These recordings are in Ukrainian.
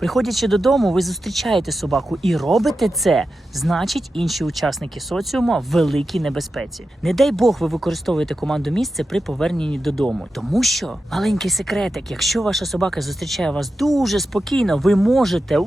Приходячи додому, ви зустрічаєте собаку і робите це, значить, інші учасники соціуму в великій небезпеці. Не дай Бог, ви використовуєте команду місце при поверненні додому, тому що маленький секретик, якщо ваша собака зустрічає вас дуже спокійно, ви можете!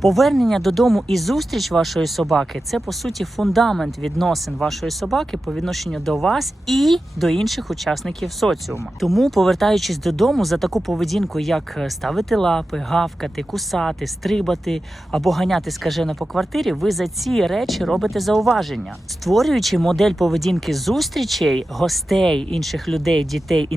Повернення додому і зустріч вашої собаки це по суті фундамент відносин вашої собаки по відношенню до вас і до інших учасників соціуму. Тому, повертаючись додому, за таку поведінку, як е, ставити лапи, гавкати, кусати, стрибати або ганяти скажено по квартирі, ви за ці речі робите зауваження, створюючи модель поведінки зустрічей гостей, інших людей, дітей і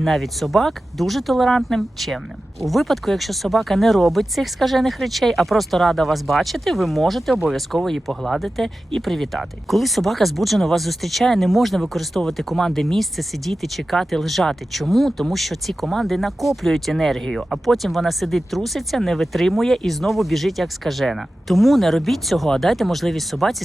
навіть собак дуже толерантним, чемним. У випадку, якщо собака не робить цих скажених речей, а просто рада вас бачити, ви можете обов'язково її погладити і привітати. Коли собака збуджено вас зустрічає, не можна використовувати команди місце, сидіти, чекати, лежати. Чому? Тому що ці команди накоплюють енергію, а потім вона сидить, труситься, не витримує і знову біжить як скажена. Тому не робіть цього, а дайте можливість собаці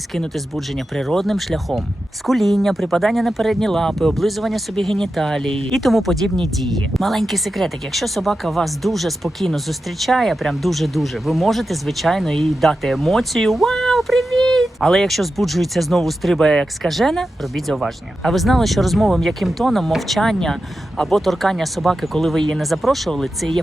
скинути збудження природним шляхом. Скуління, припадання на передні лапи, облизування собі геніталії і тому подібні дії. Маленький секретик, якщо собака вас дуже спокійно зустрічає, прям дуже дуже, ви можете звичайно їй дати емоцію Вау, привіт! Але якщо збуджується знову стрибає як скажена, робіть зауваження. А ви знали, що розмови м'яким тоном, мовчання або торкання собаки, коли ви її не запрошували, це є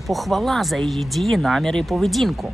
похвала за її дії, наміри і поведінку.